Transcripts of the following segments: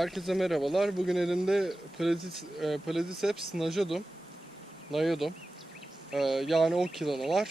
Herkese merhabalar. Bugün elimde Platis, e, najodum. Nayodum. E, yani ok yılanı var.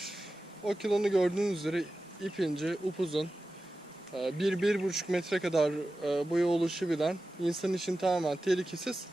Ok yılanı gördüğünüz üzere ip ince, upuzun. E, 1-1,5 metre kadar e, boyu oluşabilen, insan için tamamen tehlikesiz,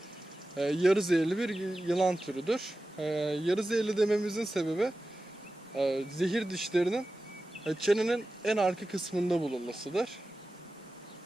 e, yarı zehirli bir yılan türüdür. E, yarı zehirli dememizin sebebi e, zehir dişlerinin e, çenenin en arka kısmında bulunmasıdır.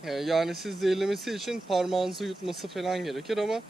Ee, Yani siz zehirlemesi için parmağınızı yutması falan gerekir ama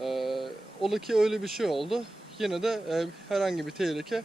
e, ola ki öyle bir şey oldu. Yine de e, herhangi bir tehlike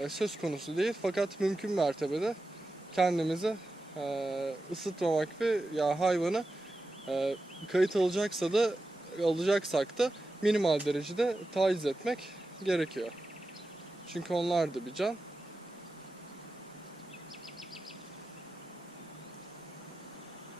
e, söz konusu değil. Fakat mümkün mertebede kendimizi e, ısıtmamak ve ya hayvanı e, kayıt alacaksa da alacaksak da minimal derecede taciz etmek gerekiyor. Çünkü onlar da bir can.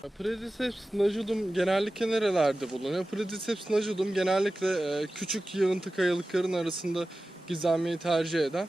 Prediceps najudum genellikle nerelerde bulunuyor? Prediceps najudum genellikle e, küçük yığıntı kayalıkların arasında gizlenmeyi tercih eden,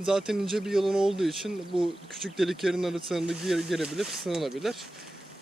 zaten ince bir yılan olduğu için bu küçük deliklerin arasında gir, girebilip sığınabilir.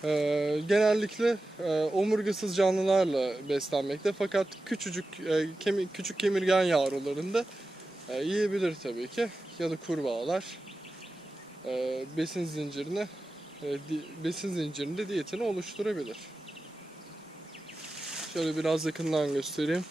E, genellikle e, omurgasız canlılarla beslenmekte fakat küçücük e, kemi, küçük kemirgen yavrularında yiyebilir tabii ki ya da kurbağalar besin zincirini e, di- besin zincirinde diyetini oluşturabilir. Şöyle biraz yakından göstereyim.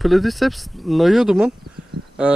Pladiceps nayodum'un e,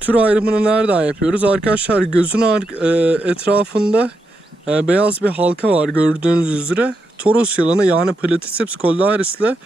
tür ayrımını nereden yapıyoruz? Arkadaşlar gözün ar- e, etrafında e, beyaz bir halka var gördüğünüz üzere. Toros yılanı yani Platiceps collaris ile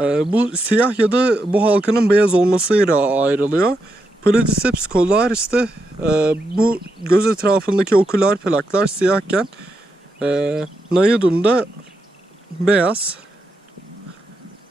e, bu siyah ya da bu halkanın beyaz olmasıyla ayrılıyor. Platiceps collaris'te e, bu göz etrafındaki okular plaklar siyahken e, Nayodum'da beyaz.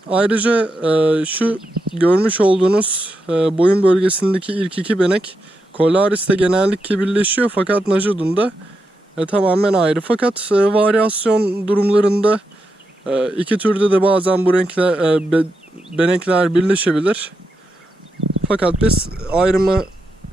Ayrıca e, şu görmüş olduğunuz e, boyun bölgesindeki ilk iki benek Collaris'te genellikle birleşiyor fakat Najodum'da e, tamamen ayrı. Fakat e, varyasyon durumlarında e, iki türde de bazen bu renkler e, be- benekler birleşebilir. Fakat biz ayrımı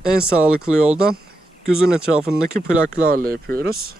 en sağlıklı yoldan gözün etrafındaki plaklarla yapıyoruz.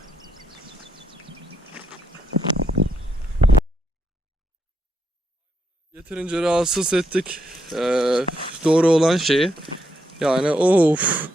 Yeterince rahatsız ettik eee, doğru olan şeyi. Yani of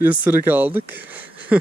bir ısırık aldık.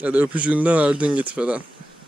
ya da öpücüğünü de verdin gitmeden.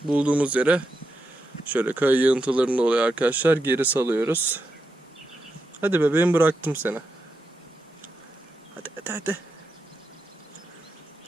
Bulduğumuz yere şöyle kaya yığıntılarında oluyor arkadaşlar geri salıyoruz. Hadi bebeğim bıraktım seni. Hadi hadi hadi.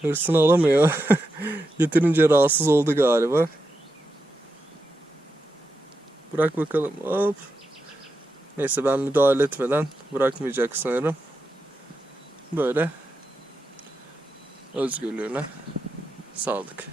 Hırsını alamıyor. Yeterince rahatsız oldu galiba. Bırak bakalım. Hop. Neyse ben müdahale etmeden bırakmayacak sanırım. Böyle özgürlüğüne saldık.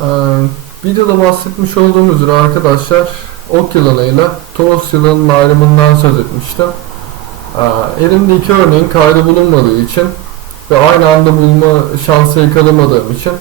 Ee, videoda bahsetmiş olduğum üzere arkadaşlar ok yılanıyla toros yılanının ayrımından söz etmiştim. Ee, elimde iki örneğin kaydı bulunmadığı için ve aynı anda bulma şansı yakalamadığım için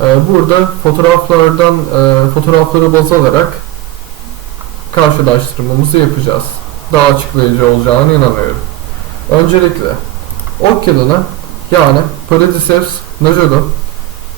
e, burada fotoğraflardan e, fotoğrafları baz alarak karşılaştırmamızı yapacağız. Daha açıklayıcı olacağına inanıyorum. Öncelikle ok yılanı yani Poridiceps najodum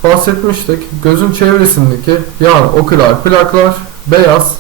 bahsetmiştik. Gözün çevresindeki yani okular plaklar beyaz.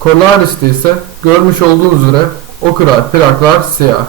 Colaris'te ise görmüş olduğunuz üzere okular plaklar siyah.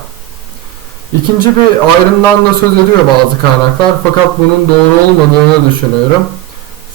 İkinci bir ayrımdan da söz ediyor bazı kaynaklar fakat bunun doğru olmadığını düşünüyorum.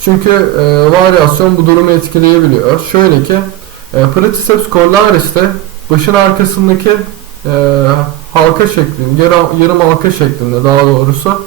Çünkü e, varyasyon bu durumu etkileyebiliyor. Şöyle ki e, Platyceps colaris'te başın arkasındaki e, halka şeklinde, yarım halka şeklinde daha doğrusu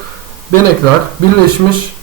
benekler birleşmiş.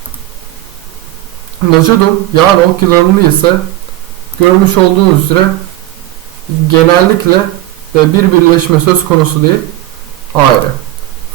Najodum yani ok yılanında ise görmüş olduğunuz üzere genellikle ve bir birleşme söz konusu değil ayrı.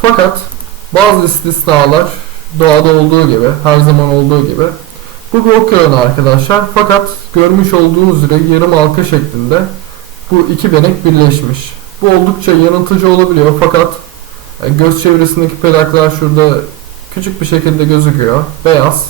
Fakat bazı istisnalar doğada olduğu gibi, her zaman olduğu gibi bu bir ok yılanı arkadaşlar. Fakat görmüş olduğunuz üzere yarım halka şeklinde bu iki benek birleşmiş. Bu oldukça yanıltıcı olabiliyor fakat e, göz çevresindeki plaklar şurada küçük bir şekilde gözüküyor. Beyaz.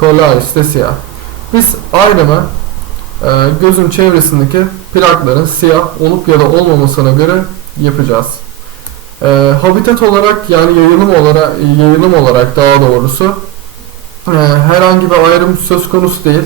Colaris de siyah. Biz ayrımı e, gözün çevresindeki plakların siyah olup ya da olmamasına göre yapacağız. E, habitat olarak yani yayılım olarak yayılım olarak daha doğrusu e, herhangi bir ayrım söz konusu değil.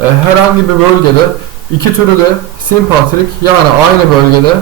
E, herhangi bir bölgede iki türü de simpatrik yani aynı bölgede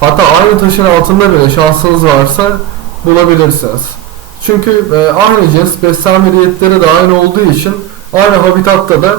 hatta aynı taşın altında bile şansınız varsa bulabilirsiniz. Çünkü e, aynı cins beslenme diyetleri de aynı olduğu için aynı habitatta da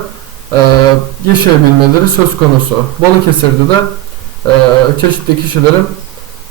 e, yaşayabilmeleri söz konusu. Balıkesir'de de e, çeşitli kişilerin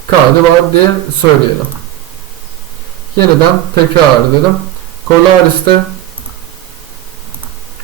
kaydı var diye söyleyelim. Yeniden tekrar edelim. Colaris'te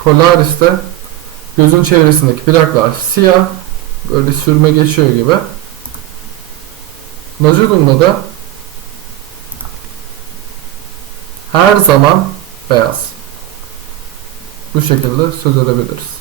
Colaris'te gözün çevresindeki plaklar siyah böyle sürme geçiyor gibi. Najudum'da da her zaman beyaz. Bu şekilde söz edebiliriz.